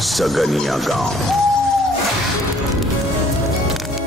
सगनिया गाँव।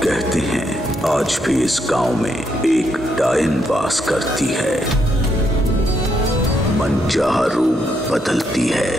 कहते हैं आज भी इस गाँव में एक डायन वास करती है। मनचाह रूप बदलती है।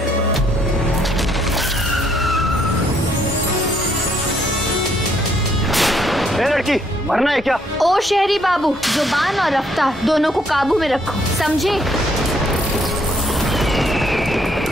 लड़की मरना है क्या? ओ शहरी बाबू ज़ुबान और रफ्तार दोनों को काबू में रखो समझे?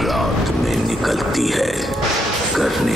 रात में निकलती है।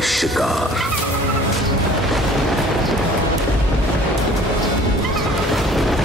शिकार।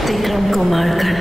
विक्रम को मारकर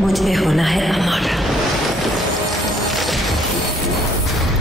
मुझे होना है अमर।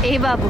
ए बाबू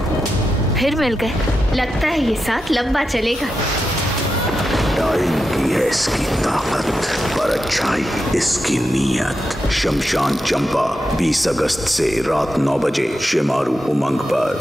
फिर मिल गए। लगता है ये साथ लंबा चलेगा। डायन की है इसकी ताकत पर अच्छाई इसकी नीयत। शमशान चंपा 20 अगस्त से रात 9 बजे शिमारू उमंग पर।